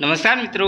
નમસ્કાર મિત્રો.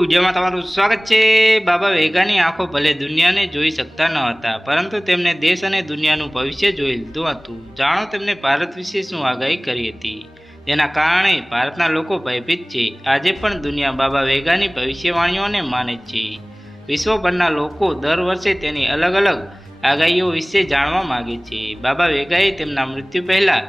વિડીયોમાં તમારું સ્વાગત છે. બાબા વેગાની આંખો ભલે દુનિયાને જોઈ શકતા ન હતા, પરંતુ તેમને દેશ અને દુનિયાનું ભવિષ્ય જોઈ લીધું હતું. જાણો, તેમને ભારત વિશે શું આગાહી કરી હતી? જેના કારણે ભારતના લોકો ભયભીત છે. આજે પણ દુનિયા બાબા વેગાની ભવિષ્યવાણીઓને માને છે. વિશ્વભરના લોકો દર વર્ષે તેની અલગ અલગ આગાહીઓ વિશે જાણવા માગે છે. બાબા વેગાએ તેમના મૃત્યુ પહેલાં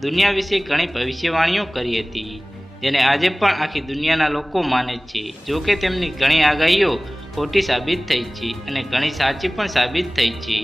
દુનિયા વિશે ઘણી ભવિષ્યવાણીઓ કરી હતી. જેને આજે પણ આખી દુનિયાના લોકો માને છે. જો કે તેમની ઘણી આગાહીઓ ખોટી સાબિત થઈ છે અને ઘણી સાચી પણ સાબિત થઈ છે.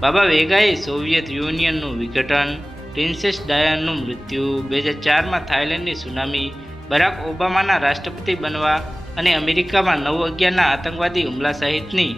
બાબા વેગાએ સોવિયત યુનિયનનું વિઘટન, પ્રિન્સેસ ડાયનનું મૃત્યુ, બે હજાર ચારમાં થાઇલેન્ડની સુનામી, બરાક ઓબામાના રાષ્ટ્રપતિ બનવા અને અમેરિકામાં નવ અગિયારના આતંકવાદી હુમલા સહિતની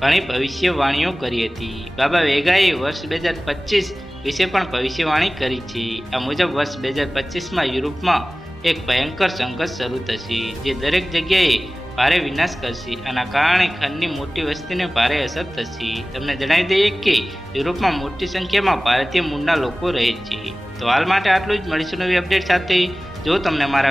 ઘણી ભવિષ્યવાણીઓ કરી હતી. બાબા વેગાએ વર્ષ બે હજાર પચીસ વિશે પણ ભવિષ્યવાણી કરી છે. આ મુજબ વર્ષ બે હજાર પચીસમાં યુરોપમાં એક ભયંકર સંઘર્ષ શરૂ થશે, જે દરેક જગ્યાએ ભારે વિનાશ કરશે આના કારણે ખંડની મોટી વસ્તીને ભારે અસર થશે. તમને જણાવી દઈએ કે યુરોપમાં મોટી સંખ્યામાં ભારતીય મૂળના લોકો રહે છે. તો હાલ માટે આટલું જ. મળીશું નવી અપડેટ સાથે. જો તમને મારા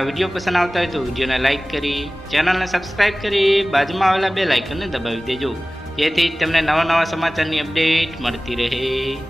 વીડિયો પસંદ આવતા હોય તો વિડીયોને લાઇક કરી, ચેનલને સબસ્ક્રાઇબ કરી, બાજુમાં આવેલા બે લાઇકનને દબાવી દેજો. જેથી તમને નવા નવા સમાચારની અપડેટ મળતી રહે.